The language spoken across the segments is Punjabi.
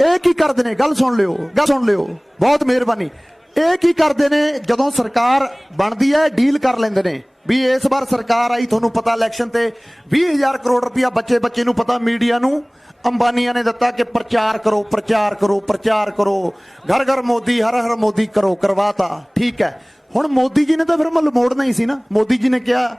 ਇਹ ਕੀ ਕਰਦੇ ਨੇ? ਗੱਲ ਸੁਣ ਲਿਓ, ਗੱਲ ਸੁਣ ਲਿਓ। ਬਹੁਤ ਮਿਹਰਬਾਨੀ। ਇਹ ਕੀ ਕਰਦੇ ਨੇ? ਜਦੋਂ ਸਰਕਾਰ ਬਣਦੀ ਹੈ, ਡੀਲ ਕਰ ਲੈਂਦੇ ਨੇ। ਵੀ ਇਸ ਵਾਰ ਸਰਕਾਰ ਆਈ, ਤੁਹਾਨੂੰ ਪਤਾ ਇਲੈਕਸ਼ਨ ਤੇ 20000 ਕਰੋੜ ਰੁਪਇਆ ਬੱਚੇ ਬੱਚੇ ਨੂੰ ਪਤਾ ਮੀਡੀਆ ਨੂੰ। ਅੰਬਾਨੀਆਂ ਨੇ ਦਿੱਤਾ ਕਿ ਪ੍ਰਚਾਰ ਕਰੋ ਪ੍ਰਚਾਰ ਕਰੋ ਪ੍ਰਚਾਰ ਕਰੋ। ਘਰ ਘਰ ਮੋਦੀ ਹਰ ਹਰ ਮੋਦੀ ਕਰੋ, ਕਰਵਾਤਾ। ਠੀਕ ਹੈ। ਹੁਣ ਮੋਦੀ ਜੀ ਨੇ ਤਾਂ ਫਿਰ ਮਲ ਮੋੜਨਾ ਹੀ ਸੀ ਨਾ। ਮੋਦੀ ਜੀ ਨੇ ਕਿਹਾ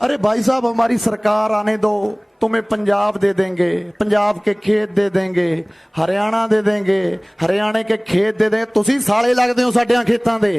अरे भाई साहब हमारी सरकार आने दो तुम्हें पंजाब दे देंगे पंजाब के खेत दे देंगे हरियाणा दे देंगे हरियाणे के खेत दे देंगे ਤੁਸੀਂ ਸਾਲੇ ਲੱਗਦੇ ਹੋ ਸਾਡਿਆਂ ਖੇਤਾਂ ਦੇ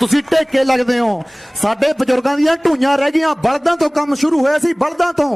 ਤੁਸੀਂ ਟੇਕੇ ਲੱਗਦੇ ਹੋ ਸਾਡੇ ਬਜ਼ੁਰਗਾਂ ਦੀਆਂ ਢੂਈਆਂ ਰਹਿ ਗਈਆਂ ਬਲਦਾਂ ਤੋਂ ਕੰਮ ਸ਼ੁਰੂ ਹੋਇਆ ਸੀ ਬਲਦਾਂ ਤੋਂ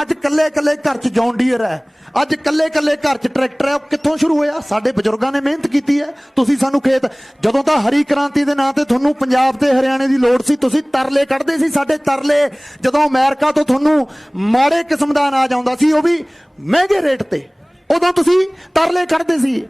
ਅੱਜ ਕੱਲੇ ਕੱਲੇ ਘਰ 'ਚ ਜੌਨ ਡੀਅਰ ਹੈ। ਅੱਜ ਕੱਲੇ ਕੱਲੇ ਘਰ 'ਚ ਟਰੈਕਟਰ ਹੈ। ਉਹ ਕਿੱਥੋਂ ਸ਼ੁਰੂ ਹੋਇਆ? ਸਾਡੇ ਬਜ਼ੁਰਗਾਂ ਨੇ ਮਿਹਨਤ ਕੀਤੀ ਹੈ। ਤੁਸੀਂ ਸਾਨੂੰ ਖੇਤ, ਜਦੋਂ ਤਾਂ ਹਰੀ ਕ੍ਰਾਂਤੀ ਦੇ ਨਾਂ ਤੇ ਤੁਹਾਨੂੰ ਪੰਜਾਬ ਤੇ ਹਰਿਆਣੇ ਦੀ ਲੋੜ ਸੀ, ਤੁਸੀਂ ਤਰਲੇ ਕੱਢਦੇ ਸੀ ਸਾਡੇ ਤਰਲੇ। ਜਦੋਂ ਅਮਰੀਕਾ ਤੋਂ ਤੁਹਾਨੂੰ ਮਾੜੇ ਕਿਸਮ ਦਾ ਅਨਾਜ ਆਉਂਦਾ ਸੀ, ਉਹ ਵੀ ਮਹਿੰਗੇ ਰੇਟ ਤੇ। ਉਦੋਂ ਤੁਸੀਂ ਤਰਲੇ ਕੱਢਦੇ ਸੀ।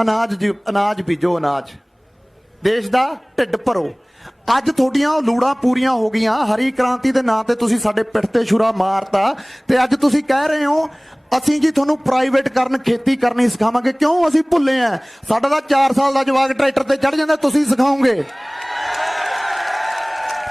ਅਨਾਜ ਜੀ, ਅਨਾਜ ਬੀਜੋ ਅਨਾਜ। ਦੇਸ਼ ਦਾ ਢਿੱਡ ਭਰੋ। ਅੱਜ ਤੁਹਾਡੀਆਂ ਉਹ ਲੂੜਾਂ ਪੂਰੀਆਂ ਹੋ ਗਈਆਂ। ਹਰੀ ਕ੍ਰਾਂਤੀ ਦੇ ਨਾਂ ਤੇ ਤੁਸੀਂ ਸਾਡੇ ਪਿੱਠ ਤੇ ਛੁਰਾ ਮਾਰਤਾ। ਤੇ ਅੱਜ ਤੁਸੀਂ ਕਹਿ ਰਹੇ ਹੋ, ਅਸੀਂ ਜੀ ਤੁਹਾਨੂੰ ਪ੍ਰਾਈਵੇਟ ਕਰਨ, ਖੇਤੀ ਕਰਨੀ ਸਿਖਾਵਾਂਗੇ। ਕਿਉਂ ਅਸੀਂ ਭੁੱਲੇ ਆ? ਸਾਡਾ ਤਾਂ 4 ਸਾਲ ਦਾ ਜਵਾਕ ਟਰੈਕਟਰ ਤੇ ਚੜ ਜਾਂਦਾ, ਤੁਸੀਂ ਸਿਖਾਓਗੇ?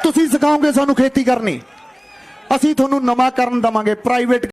ਤੁਸੀਂ ਸਿਖਾਓਗੇ ਸਾਨੂੰ ਖੇਤੀ ਕਰਨੀ। ਅਸੀਂ ਤੁਹਾਨੂੰ ਨਵਾਂ ਕਰਨ ਦਵਾਂਗੇ ਪ੍ਰਾਈਵੇਟ